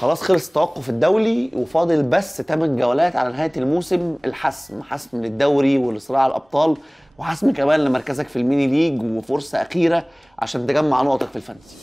خلاص خلص التوقف الدولي وفاضل بس 8 جولات على نهاية الموسم الحسم حسم للدوري ولصراع الأبطال وحسم كمان لمركزك في ال mini league وفرصة أخيرة عشان تجمع نقطك في الفانتسي.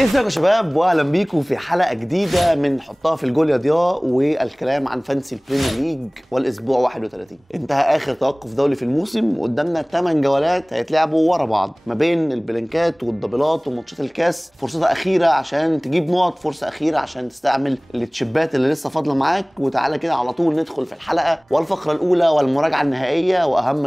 ازيكم يا شباب؟ واهلا بيكم في حلقة جديدة من حطها في الجول يا ضياء والكلام عن فانتسي البريمير ليج والأسبوع 31 انتهى آخر توقف دولي في الموسم وقدامنا 8 جولات هيتلعبوا ورا بعض ما بين البلانكات والدبلات وماتشات الكاس. فرصة أخيرة عشان تجيب نقط فرصة أخيرة عشان تستعمل التشيبات اللي لسه فاضلة معاك. وتعالى كده على طول ندخل في الحلقة والفقرة الأولى والمراجعة النهائية وأهم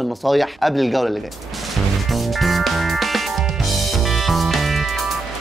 النصايح قبل الجولة اللي جاية.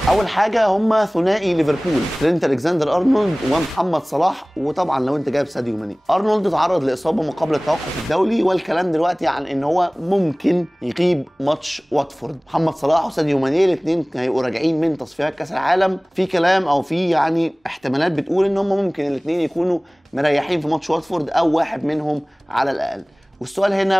أول حاجة هم ثنائي ليفربول. ترينت ألكسندر أرنولد ومحمد صلاح وطبعا لو أنت جايب ساديو ماني. أرنولد اتعرض لإصابة ما قبل التوقف الدولي والكلام دلوقتي عن إن هو ممكن يغيب ماتش واتفورد. محمد صلاح وساديو ماني الاثنين هيبقوا راجعين من تصفيات كأس العالم. في كلام أو في يعني احتمالات بتقول إن هم ممكن الاثنين يكونوا مريحين في ماتش واتفورد أو واحد منهم على الأقل. والسؤال هنا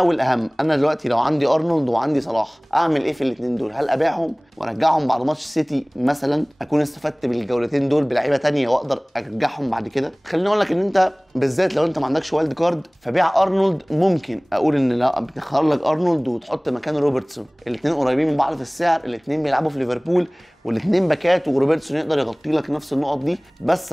والأهم أنا دلوقتي لو عندي أرنولد وعندي صلاح أعمل إيه في الاثنين دول؟ هل أبيعهم وأرجعهم بعد ماتش السيتي مثلا؟ أكون استفدت بالجولتين دول بلعيبة تانية وأقدر أرجعهم بعد كده؟ خليني أقول لك إن أنت بالذات لو أنت ما عندكش wild card فبيع أرنولد ممكن. أقول إن لا بتخير لك أرنولد وتحط مكانه روبرتسون. الاثنين قريبين من بعض في السعر الاثنين بيلعبوا في ليفربول. والاثنين باكات وروبرتسون يقدر يغطي لك نفس النقط دي بس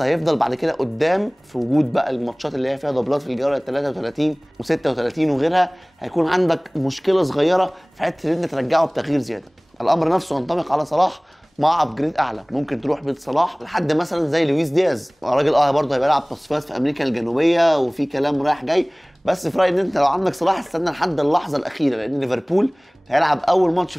هيفضل بعد كده قدام في وجود بقى الماتشات اللي هي فيها دبلات في الجولة 33 و36 وغيرها هيكون عندك مشكلة صغيرة في حتة إن أنت ترجعه بتغيير زيادة. الأمر نفسه ينطبق على صلاح مع upgrade أعلى. ممكن تروح بايع صلاح لحد مثلا زي لويس دياز. راجل آه برضه هيبقى يلعب تصفيات في أمريكا الجنوبية وفي كلام رايح جاي. بس في رأيي إن أنت لو عندك صلاح استنى لحد اللحظة الأخيرة لأن ليفربول هيلعب أول ماتش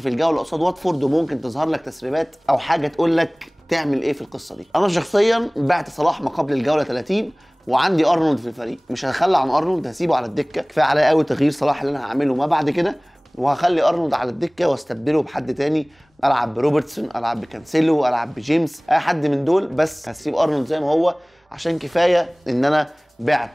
في الجولة قصاد واتفورد وممكن تظهر لك تسريبات أو حاجة تقول لك تعمل إيه في القصة دي. أنا شخصيا بعت صلاح ما قبل الجولة 30 وعندي أرنولد في الفريق. مش هتخلى عن أرنولد هسيبه على الدكة. كفاية عليا قوي تغيير صلاح اللي أنا هعمله. ما بعد كده وهخلي أرنولد على الدكة واستبدله بحد تاني. ألعب بروبرتسون ألعب بكانسيلو ألعب بجيمس أي حد من دول بس هسيب أرنولد زي ما هو. عشان كفاية إن أنا بعت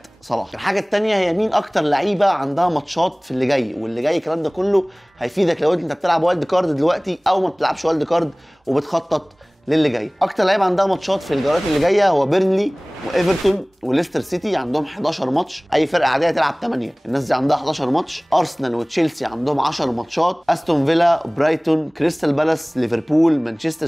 صلاح. الحاجة الثانية هي مين أكتر لعيبة عندها ماتشات في اللي جاي واللي جاي الكلام ده كله هيفيدك لو أنت بتلعب wild card دلوقتي أو ما بتلعبش wild card وبتخطط للي جاي. أكتر لعيبه عندها ماتشات في الجولات اللي جاية هو بيرنلي وإيفرتون وليستر سيتي عندهم 11 ماتش. أي فرقة عادية تلعب 8 الناس دي عندها 11 ماتش. أرسنال وتشيلسي عندهم 10 ماتشات. أستون فيلا برايتون كريستال بالاس ليفربول مانشستر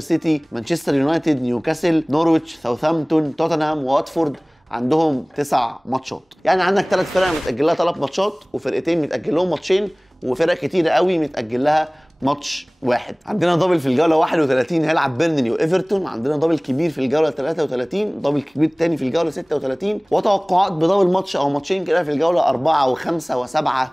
سيتي مانشستر يونايتد نيوكاسل نورويتش ساوثهامبتون توتنهام واتفورد. عندهم تسع ماتشات. يعني عندك ثلاث فرق متاجل لها ثلاث ماتشات وفرقتين متاجل لهم ماتشين وفرق كتيرة قوي متاجل لها ماتش واحد. عندنا double في الجولة 31 هيلعب بيرنلي وايفرتون عندنا double كبير في الجولة 33 double كبير تاني في الجولة 36 وتوقعات ب double ماتش أو ماتشين كده في الجولة 4 و5 و7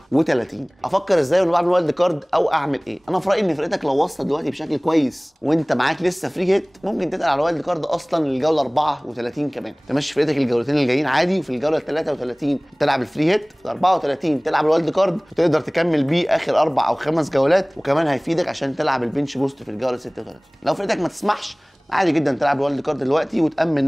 و30 أفكر إزاي وأنا بعمل wild card أو أعمل إيه؟ أنا في رأيي إن فرقتك لو وصلت دلوقتي بشكل كويس وأنت معاك لسه free hit ممكن تتقل على wild card أصلا للجولة 34 كمان. تمشي فرقتك الجولتين الجايين عادي وفي الجولة 33 تلعب ال free hit في 34 تلعب ال wild card وتقدر تكمل بيه آخر أربع أو خمس جولات وكمان هيفيدك عشان تلعب ال bench boost في الجولة 36 لو فرقتك ما تسمحش عادي جدا تلعب ال wild card دلوقتي وتأمن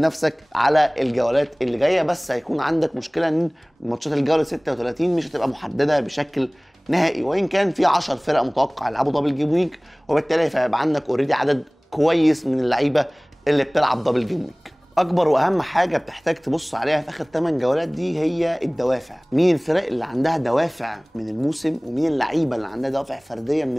نفسك على الجولات اللي جاية. بس هيكون عندك مشكلة إن ماتشات الجولة 36 مش هتبقى محددة بشكل نهائي. وإن كان في 10 فرق متوقع يلعبوا double game week وبالتالي فهيبقى عندك already عدد كويس من اللعيبة اللي بتلعب double game week أكبر وأهم حاجة بتحتاج تبص عليها في آخر 8 جولات دي هي الدوافع. مين الفرق اللي عندها دوافع من الموسم ومين اللعيبة اللي عندها دوافع فردية من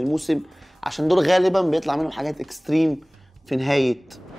الموسم؟ عشان دول غالبا بيطلع منهم حاجات extreme في نهاية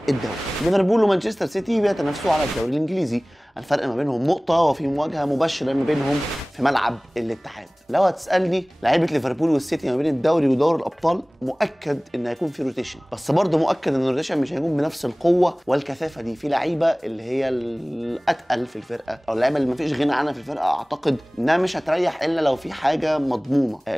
الدوري. ليفربول ومانشستر سيتي بيتنافسوا على الدوري الإنجليزي. الفرق ما بينهم نقطة وفي مواجهة مباشرة ما بينهم في ملعب الاتحاد. لو هتسألني لعيبة ليفربول والسيتي ما بين الدوري ودوري الأبطال مؤكد إن هيكون في rotation، بس برضه مؤكد إن ال rotation مش هيكون بنفس القوة والكثافة دي، في لعيبة اللي هي الأتقل في الفرقة أو اللعيبة اللي ما فيش غنى عنها في الفرقة أعتقد إنها مش هتريح إلا لو في حاجة مضمونة. آه،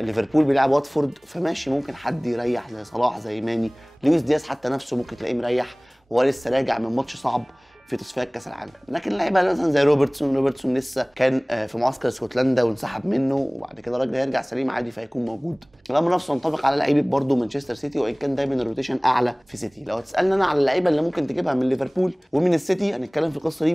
ليفربول بيلعب واتفورد فماشي ممكن حد يريح زي صلاح زي ماني، لويس دياز حتى نفسه ممكن تلاقيه مريح وهو لسه راجع من ماتش صعب في تصفيات كأس العالم. لكن لعيبه مثلا زي روبرتسون روبرتسون لسه كان آه، في معسكر اسكتلندا وانسحب منه وبعد كده الراجل هيرجع سليم عادي فهيكون موجود. الامر نفسه ينطبق على لعيبة برضه مانشستر سيتي وإن كان دايما ال rotation أعلى في سيتي. لو هتسألني أنا على اللعيبة اللي ممكن تجيبها من ليفربول ومن السيتي هنتكلم في القصة دي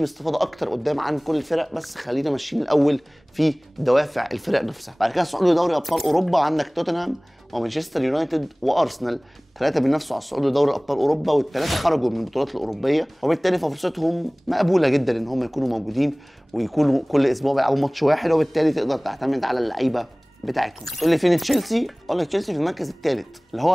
باستفاضة أكتر قدام عن كل الفرق بس خلينا ماشيين الأول في دوافع الفرق نفسها. بعد كده صعود لدوري أبطال أوروبا عندك توتنهام ومانشستر يونايتد وأرسنال ثلاثة بينافسوا على الصعود لدوري أبطال أوروبا والثلاثة خرجوا من البطولات الأوروبية وبالتالي فرصتهم مقبولة جدا إن هم يكونوا موجودين ويكونوا كل أسبوع بيلعبوا ماتش واحد وبالتالي تقدر تعتمد على اللعيبة بتاعتهم. تقول لي فين تشيلسي؟ أقول لك تشيلسي في المركز الثالث لا هو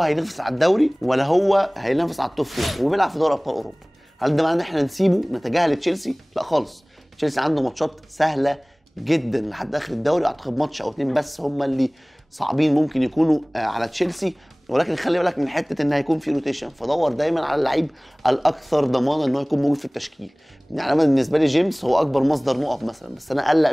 هينافس على الدوري ولا هو هينافس على ال top four وبيلعب في دوري أبطال أوروبا. هل ده معناه إن إحنا نسيبه نتجاهل تشيلسي؟ لا خالص. تشيلسي عنده ماتشات سهلة جدا لحد آخر الدوري أعتقد ماتش أو اتنين بس هم اللي صعبين ممكن يكونوا آه، على تشيلسي. ولكن خلي بالك من حتة إن هيكون في rotation فدور دايما على اللعيب الأكثر ضمانا إن هو يكون موجود في التشكيل. يعني أنا بالنسبة لي جيمس هو أكبر مصدر نقط مثلا بس أنا أقلق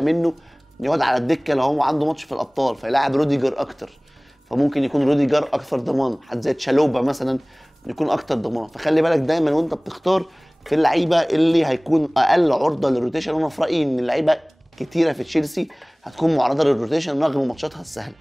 منه يقعد على الدكة لو هو عنده ماتش في الأبطال فيلاعب روديجر أكتر. فممكن يكون روديجر أكثر ضمان حد زي تشالوبا مثلا يكون أكتر ضمان فخلي بالك دايما وأنت بتختار في اللعيبة اللي هيكون أقل عرضة لل rotation وأنا في رأيي إن اللعيبة كتيرة في تشيلسي هتكون معرضة لل rotation رغم ماتشاتها السهله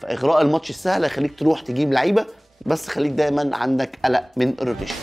فإغراء الماتش السهل هيخليك تروح تجيب لعيبة بس خليك دايما عندك قلق من ال rotation.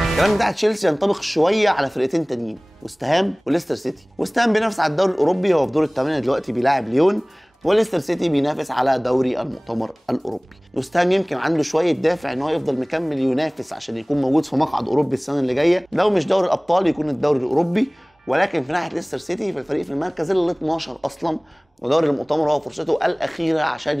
الكلام بتاع تشيلسي ينطبق شوية على فرقتين تانيين وستهام وليستر سيتي. وستهام بينافس على الدوري الأوروبي هو في دور الثمانيه دلوقتي بيلاعب ليون وليستر سيتي بينافس على دوري المؤتمر الأوروبي. وستهام يمكن عنده شوية دافع إن هو يفضل مكمل ينافس عشان يكون موجود في مقعد أوروبي السنة اللي جاية. لو مش دوري الأبطال يكون الدوري الأوروبي ولكن في ناحية ليستر سيتي في الفريق في المركز ال 12 أصلا ودوري المؤتمر هو فرصته الأخيرة عشان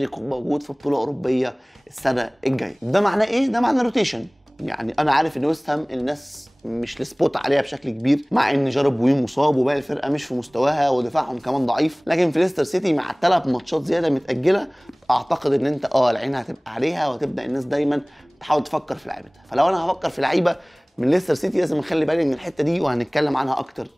يكون موجود في بطوله اوروبيه السنة الجاية. ده معناه إيه؟ ده معناه rotation يعني أنا عارف إن ويست هام الناس مش ال spot عليها بشكل كبير مع إن جارود بوين مصاب وباقي الفرقة مش في مستواها ودفاعهم كمان ضعيف لكن في ليستر سيتي مع ثلاث ماتشات زيادة متأجلة أعتقد إن أنت آه العين هتبقى عليها وهتبدأ الناس دايما تحاول تفكر في لعيبتها. فلو أنا هفكر في لعيبة من ليستر سيتي لازم نخلي بالي من الحتة دي وهنتكلم عنها أكتر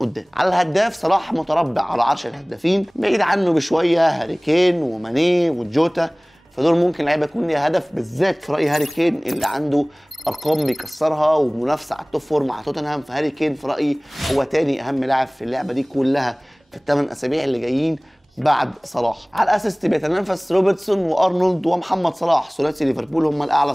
قدام. على الهداف صلاح متربع على عرش الهدافين بعيد عنه بشوية هاري كين وماني وجوتا. فدول ممكن لعيبة يكون ليها هدف بالذات في رايي هاري كين اللي عنده أرقام بيكسرها ومنافسة على ال top four مع توتنهام. فهاري كين في رأيي هو تاني أهم لاعب في اللعبة دي كلها في الثمان أسابيع اللي جايين. بعد صلاح. على ال assist بيتنافس روبرتسون وأرنولد ومحمد صلاح ثلاثي ليفربول هم الأعلى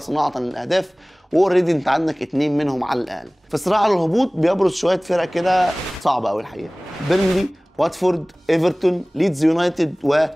صناعة للأهداف و already أنت عندك اتنين منهم على الأقل. في صراع على الهبوط بيبرز شوية فرق كده صعبة قوي الحقيقة. بيرنلي واتفورد إيفرتون ليدز يونايتد و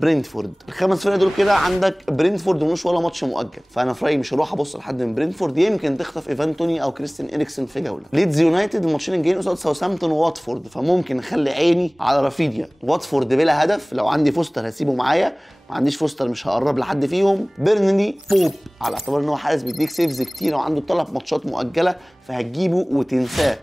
برينتفورد. الخمس فرق دول كده عندك برينتفورد ملوش ولا ماتش مؤجل. فأنا في رأيي مش هروح أبص لحد من برينتفورد. يمكن تخطف إيفان توني أو كريستيان إريكسن في جولة. ليدز يونايتد الماتشين الجايين قصاد ساوثهامبتون وواتفورد. فممكن أخلي عيني على رافينيا. واتفورد بلا هدف. لو عندي فوستر هسيبه معايا. ما عنديش فوستر مش هقرب لحد فيهم. بيرنلي بوب على اعتبار إن هو حارس بيديك saves كتير وعنده ثلاث ماتشات مؤجلة فهتجيبه وتنساه.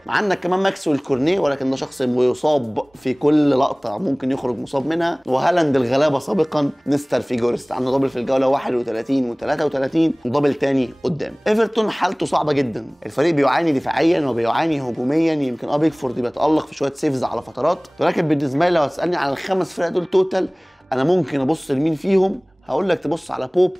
عندك كمان ماكسويل كورنيه ولكن ده شخص بيصاب في كل لقطة ممكن يخرج مصاب منها. وهالاند الغلابة سابقا فاوت فيخورست عنده double في الجولة 31 و33 و double تاني قدام. إيفرتون حالته صعبة جدا. الفريق بيعاني دفاعيا وبيعاني هجوميا يمكن آه بيكفورد بيتالق في شوية saves على فترات. ولكن بالنسبة لي لو هتسألني على الخمس فرق دول total أنا ممكن ابص لمين فيهم؟ هقول لك تبص على بوب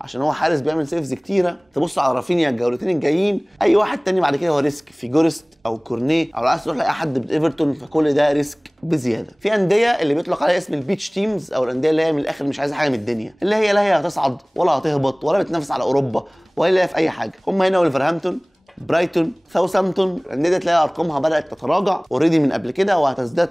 عشان هو حارس بيعمل saves كتيرة. تبص على رافينيا الجولتين الجايين. أي واحد تاني بعد كده هو risk. فيخورست أو كورنيه أو عايز تروح لأي حد من إيفرتون فكل ده risk بزيادة. في أندية اللي بيطلق عليها اسم ال beach teams أو الأندية اللي هي من الآخر مش عايزة حاجة من الدنيا. اللي هي لا هي هتصعد ولا هتهبط ولا بتنافس على أوروبا ولا في أي حاجة. هم هنا ولفرهامبتون برايتون ساوثامبتون الانديه دي تلاقي أرقامها بدأت تتراجع. already من قبل كده وهتزداد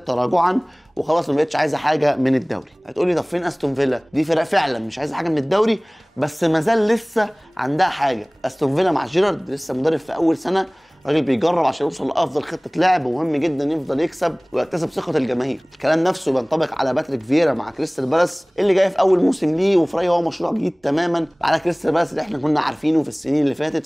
تراجعا وخلاص ما بقتش عايزة حاجة من الدوري. هتقولي طب فين أستون فيلا؟ دي فرق فعلا مش عايزة حاجة من الدوري بس ما زال لسه عندها حاجة. أستون فيلا مع جيرارد لسه مدرب في أول سنة راجل بيجرب عشان يوصل لأفضل خطة لعب ومهم جدا يفضل يكسب ويكتسب ثقة الجماهير. الكلام نفسه بينطبق على باتريك فييرا مع كريستال بالاس اللي جاي في أول موسم ليه وفي رأيي هو مشروع جديد تماما على كريستال بالاس اللي إحنا كنا عارفينه في السنين اللي فاتت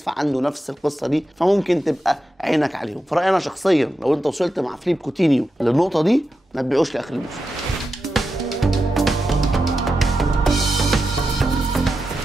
فعنده نفس القصة دي فممكن تبقى عينك عليهم. في رأيي أنا شخصيا لو أنت وصلت مع فليب كوتينيو للنقطة دي ما تبيعوش لآخر الموسم.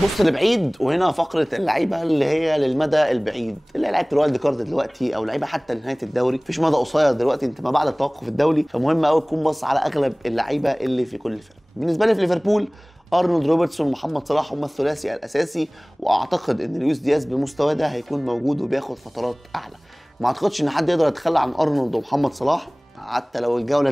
بص لبعيد وهنا فقرة اللعيبة اللي هي للمدى البعيد. اللي هي لعيبه ال wild card دلوقتي أو لعيبة حتى لنهاية الدوري. مفيش مدى قصير دلوقتي أنت ما بعد التوقف الدولي فمهم قوي تكون بص على أغلب اللعيبة اللي في كل فرقه بالنسبة لي في ليفربول أرنولد روبرتسون ومحمد صلاح هم الثلاثي الأساسي. وأعتقد إن لويس دياز بمستواه ده هيكون موجود وبياخد فترات أعلى. ما أعتقدش إن حد يقدر يتخلى عن أرنولد ومحمد صلاح. حتى لو الجولة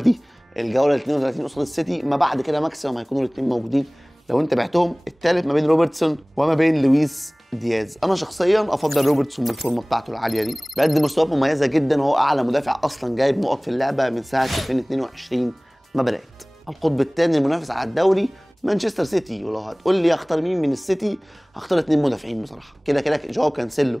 دي الجولة 32 قصاد السيتي ما بعد كده maximum هيكونوا الاثنين موجودين لو انت بعتهم الثالث ما بين روبرتسون وما بين لويس دياز. أنا شخصيا أفضل روبرتسون بالفورمة بتاعته العالية دي. بيقدم مستويات مميزة جدا وهو أعلى مدافع أصلا جايب نقط في اللعبة من ساعة 2022 ما بدات القطب الثاني المنافس على الدوري مانشستر سيتي. ولو هتقول لي أختار مين من السيتي؟ هختار اتنين مدافعين بصراحة. كده كده جواو كانسيلو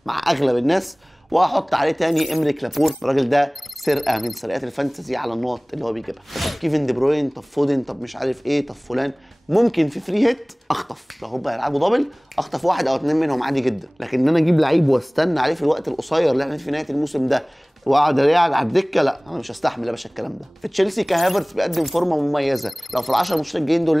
مع أغلب الناس. وهحط عليه تاني إمريك لابورت الراجل ده سرقة من سرقات الفانتسي على النقط اللي هو بيجيبها. طب كيفن دي بروين؟ طب فودن؟ طب مش عارف إيه؟ طب فلان؟ ممكن في free hit أخطف. لو هم هيلعبوا double أخطف واحد أو اتنين منهم عادي جدا. لكن ان أنا أجيب لعيب وأستنى عليه في الوقت القصير اللي إحنا في نهاية الموسم ده وأقعد قاعد على الدكة لا أنا مش هستحمل يا باشا الكلام ده. في تشيلسي كاي هافرتس بيقدم فورمة مميزة. لو في ال 10 ماتشات الجايين دول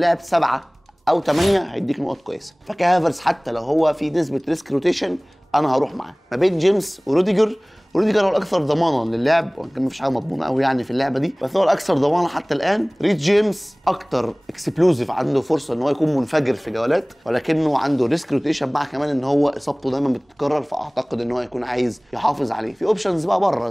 لعب سبعة أو ثمانيه هيديك نقط كويسة. فكاي هافرتس حتى لو هو في نسبة risk rotation أنا هروح معاه. ما بين جيمس وروديجر وروديجر هو الأكثر ضمانا للعب وان كان مفيش حاجة مضمونه قوي يعني في اللعبة دي. بس هو الأكثر ضمانا حتى الآن ريس جيمس أكتر explosive عنده فرصة إن هو يكون منفجر في جولات ولكنه عنده risk rotation مع كمان إن هو إصابته دايما بتتكرر فأعتقد إن هو هيكون عايز يحافظ عليه. في options بقى بره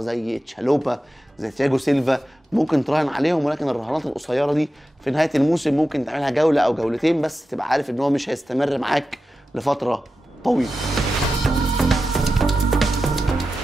زي تشالوبا زي تياجو سيلفا ممكن تراهن عليهم ولكن الرهانات القصيرة دي في نهاية الموسم ممكن تعملها جولة أو جولتين بس تبقى عارف إن هو مش هيستمر معاك لفترة طويلة.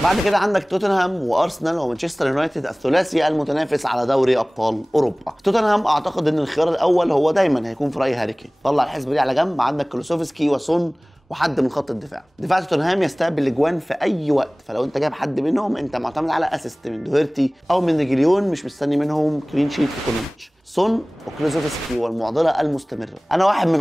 بعد كده عندك توتنهام وأرسنال ومانشستر يونايتد الثلاثي المتنافس على دوري أبطال أوروبا. توتنهام أعتقد إن الخيار الأول هو دايما هيكون في راي هاري كين. طلع الحسبة دي على جنب عندك كولوسيفسكي وسون وحد من خط الدفاع. دفاع توتنهام يستقبل الأجوان في أي وقت فلو أنت جايب حد منهم أنت معتمد على assist من دوهيرتي أو من ريجيليون مش مستني منهم clean sheet في كل ماتش سون وكولوسيفسكي والمعضله المستمرة. أنا واحد من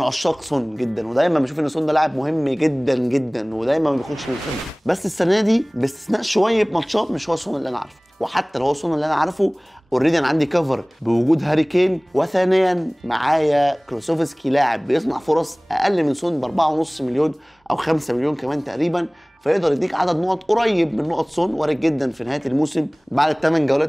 عشاق سون جدا ودايما بشوف إن سون ده لاعب مهم جدا جدا ودايما ما بيخرجش من الفريق بس السنة دي باستثناء شوية ماتشات مش هو سون اللي أنا عارفه. وحتى لو هو سون اللي أنا عارفه already أنا عندي cover بوجود هاري كين وثانيا معايا كولوسيفسكي لاعب بيصنع فرص أقل من سون ب 4.5 مليون أو 5 مليون كمان تقريبا. فيقدر يديك عدد نقط قريب من نقط سون وارد جدا في نهاية الموسم. بعد الثمان جولات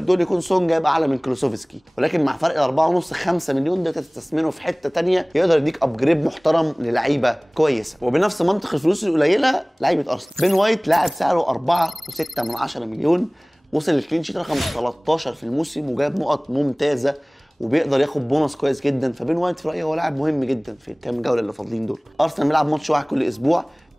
دول يكون سون جايب أعلى من كولوسيفسكي ولكن مع فرق 4.5 5 مليون ده تستثمره في حتة ثانية يقدر يديك upgrade محترم للعيبة كويسة. وبنفس منطق الفلوس القليلة لعيبة أرسنال. بين وايت لاعب سعره 4.6 من 10 مليون وصل لل clean sheet رقم 13 في الموسم وجاب نقط ممتازة وبيقدر ياخد بونص كويس جدا. فبين وايت في رأيي هو لاعب مهم جدا في الكام جوله اللي فاضلين دول. أرسنال بيلعب ماتش واحد كل أسبوع.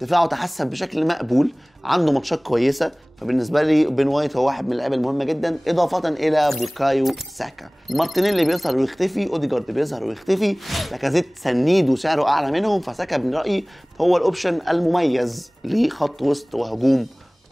دفاعه تحسن بشكل مقبول عنده ماتشات كويسة. فبالنسبة لي بين وايت هو واحد من اللعيبة المهمة جدا إضافة إلى بوكايو ساكا. مارتينيلي بيظهر ويختفي أوديجارد بيظهر ويختفي. لاكازيت سنيد وسعره أعلى منهم فساكا من رأيي هو ال option المميز لخط وسط وهجوم.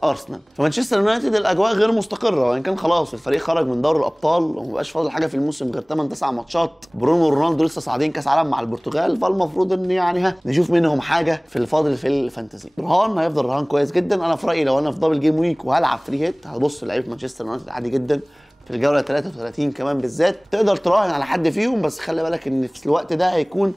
أرسنال. فمانشستر يونايتد الأجواء غير مستقرة وإن كان خلاص الفريق خرج من دوري الأبطال ومبقاش فاضل حاجة في الموسم غير 8 9 ماتشات. برونو ورونالدو لسه صاعدين كأس عالم مع البرتغال فالمفروض إن يعني ها نشوف منهم حاجة في الفاضل في ال fantasy. رهان هيفضل رهان كويس جدا. أنا في رأيي لو أنا في double gameweek وهلعب free hit هبص لعيبة مانشستر يونايتد عادي جدا. في الجولة 33 كمان بالذات. تقدر تراهن على حد فيهم بس خلي بالك إن في الوقت ده هيكون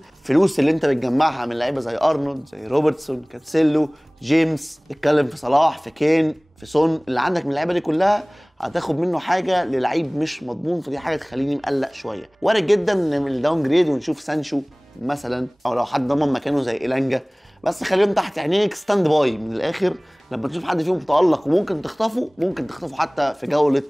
فلوس اللي أنت بتجمعها من لعيبة زي أرنولد زي روبرتسون كانسيلو جيمس. اتكلم في صلاح في كين في سون. اللي عندك من اللعيبة دي كلها هتاخد منه حاجة للعيب مش مضمون فدي حاجة تخليني مقلق شوية. وارد جدا نعمل ال downgrade ونشوف سانشو مثلا أو لو حد ضمن مكانه زي إيلانجا. بس خليهم تحت عينيك standby من الآخر. لما تشوف حد فيهم تألق وممكن تخطفه ممكن تخطفه حتى في جولة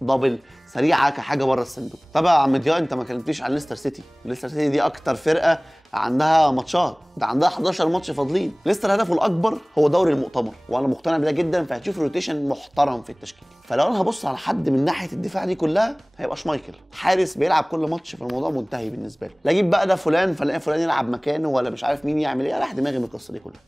double سريعة كحاجة بره الصندوق. طبعا يا عم ضياء انت ما كلمتنيش عن ليستر سيتي. ليستر سيتي دي أكتر فرقة عندها ماتشات ده عندها 11 ماتش فاضلين. ليستر هدفه الأكبر هو دوري المؤتمر وأنا مقتنع بده جدا فهتشوف rotation محترم في التشكيل. فلو أنا هبص على حد من ناحية الدفاع دي كلها هيبقى شمايكل. حارس بيلعب كل ماتش فالموضوع منتهي بالنسبة لي لا أجيب بقى ده فلان فلاقي فلان يلعب مكانه ولا مش عارف مين يعمل إيه. راح دماغي من القصة دي كلها.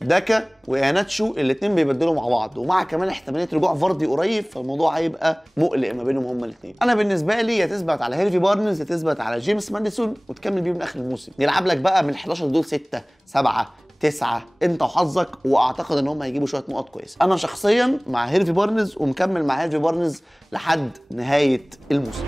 داكا وإياناتشو الاثنين بيبدلوا مع بعض ومع كمان احتمالية رجوع فاردي قريب فالموضوع هيبقى مقلق ما بينهم هما الاثنين أنا بالنسبة لي يا تثبت على هيرفي بارنز يا تثبت على جيمس ماديسون وتكمل بيه من آخر الموسم. يلعب لك بقى من 11 دول 6 7 تسعة انت وحظك واعتقد ان هم هيجيبوا شوية نقط كويسة. أنا شخصيا مع هيرفي بارنز ومكمل مع هيرفي بارنز لحد نهاية الموسم.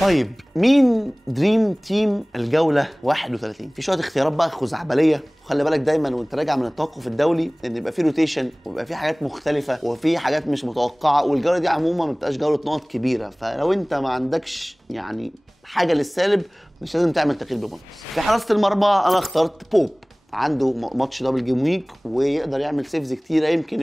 طيب مين dream team الجولة 31 في شوية اختيارات بقى خزعبلية. وخلي بالك دايما وانت راجع من التوقف الدولي ان يبقى في rotation ويبقى في حاجات مختلفة وفي حاجات مش متوقعة والجولة دي عموما ما بتبقاش جولة نقط كبيرة. فلو انت ما عندكش يعني حاجة للسالب مش لازم تعمل تغيير ببونص في حراسة المرمى أنا اخترت بوب عنده ماتش double gameweek ويقدر يعمل saves كتيره يمكن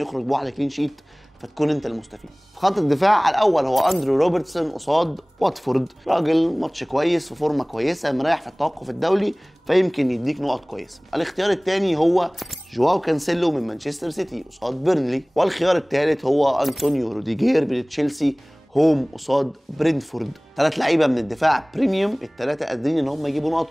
يخرج بواحدة clean sheet فتكون أنت المستفيد. في خط الدفاع الأول هو اندرو روبرتسون قصاد واتفورد راجل ماتش كويس وفورمه كويسة مريح في التوقف الدولي فيمكن يديك نقط كويسة. الاختيار الثاني هو جواو كانسيلو من مانشستر سيتي قصاد بيرنلي والخيار الثالث هو انطونيو روديجير من تشيلسي home قصاد برينتفورد. ثلاث لعيبة من الدفاع premium الثلاثه قادرين إن هم يجيبوا نقط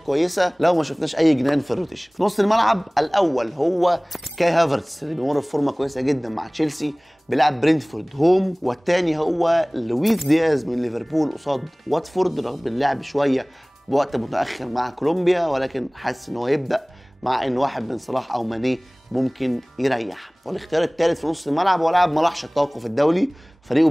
كويسة لو ما شفناش أي جنان في ال rotation. في نص الملعب الأول هو كاي هافرتس اللي بيمر بفورمة كويسة جدا مع تشيلسي بيلعب برينتفورد. home والتاني هو لويس دياز من ليفربول قصاد واتفورد رغم اللعب شوية بوقت متأخر مع كولومبيا ولكن حاسس إن هو يبدأ مع إن واحد من صلاح أو ماني ممكن يريح. والاختيار الثالث في نص الملعب هو لاعب ما التوقف الدولي. فريقه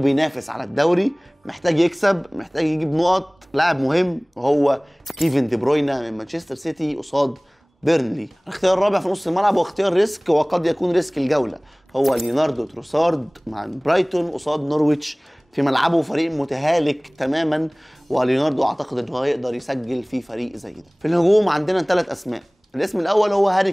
بينافس على الدوري محتاج يكسب محتاج يجيب نقط. لاعب مهم وهو كيفن دي بروينا من مانشستر سيتي قصاد بيرنلي. الاختيار الرابع في نص الملعب هو اختيار risk وقد يكون risk الجولة. هو ليوناردو تروسارد مع برايتون قصاد نورويتش في ملعبه فريق متهالك تماما وليوناردو أعتقد ان هو يقدر يسجل في فريق زي ده. في الهجوم عندنا ثلاث أسماء. الاسم الأول هو هاري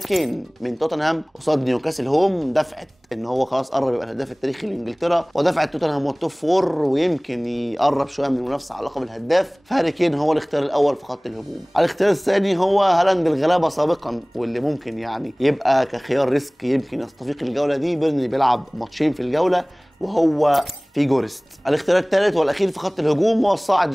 كين من توتنهام قصاد نيوكاسل home دفعة إن هو خلاص قرب يبقى الهداف التاريخي لإنجلترا ودفعة توتنهام وال top four ويمكن يقرب شوية من المنافسة على لقب الهداف. فهاري كين هو الاختيار الأول في خط الهجوم. الاختيار الثاني هو هالاند الغلابة سابقا واللي ممكن يعني يبقى كخيار risk يمكن يستفيق الجولة دي. بيرني بيلعب ماتشين في الجولة. وهو في جورست الاختيار الثالث والأخير في خط الهجوم هو الصاعد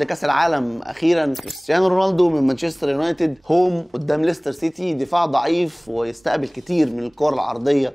لكأس العالم. أخيرا كريستيانو رونالدو من مانشستر يونايتد هوم قدام ليستر سيتي. دفاع ضعيف ويستقبل كتير من الكور العرضية.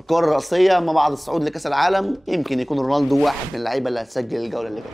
الكور الرئيسيه ما بعد الصعود لكأس العالم يمكن يكون رونالدو واحد من اللعيبة اللي هتسجل الجولة اللي جاية.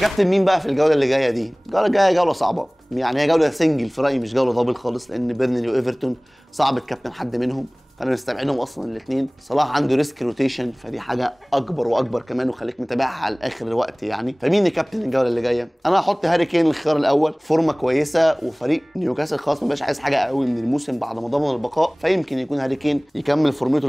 كابتن مين بقى في الجولة اللي جاية دي؟ الجولة الجاية جولة صعبة. يعني هي جولة single في رأيي مش جولة double خالص لأن بيرنلي وإيفرتون صعب تكبتن حد منهم. أنا مستبعدهم أصلا الاثنين صلاح عنده risk rotation فدي حاجة أكبر وأكبر كمان وخليك متابعها على اخر الوقت يعني. فمين كابتن الجولة اللي جاية؟ أنا هحط هاري كين الخيار الأول. form ة كويسة وفريق نيوكاسل خلاص ما بقاش عايز حاجة قوي من الموسم بعد ما ضمن البقاء. فيمكن يكون هاري كين يكمل form ته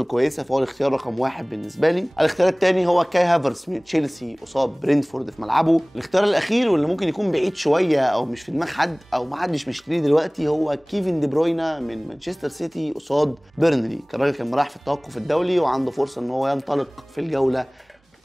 الكويسة فهو الاختيار رقم واحد بالنسبة لي. الاختيار الثاني هو كاي هافرتز من تشيلسي قصاد برينتفورد في ملعبه. الاختيار الأخير واللي ممكن يكون بعيد شوية أو مش في دماغ حد أو ما حدش مشتريه دلوقتي هو كيفن دي بروين من مانشستر سيتي قصاد بيرنلي. الراجل كان رايح في التوقف الدولي وعنده فرصة إن هو ينطلق في الجولة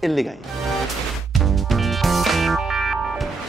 اللي جاية.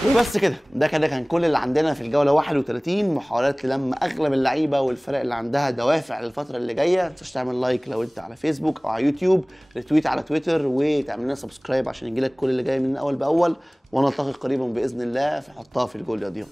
وبس كده ده كده كان كل اللي عندنا في الجولة 31 محاولات للم أغلب اللعيبة والفرق اللي عندها دوافع للفترة اللي جاية. ما تنساش تعمل like لو أنت على فيسبوك أو على يوتيوب. retweet على تويتر وتعمل لنا subscribe عشان يجيلك كل اللي جاي من أول بأول. ونلتقي قريبا بإذن الله. في حطها في الجول يا ضياء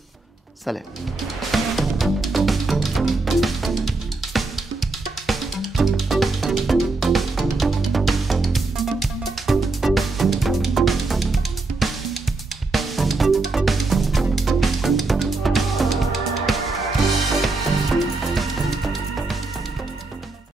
سلام.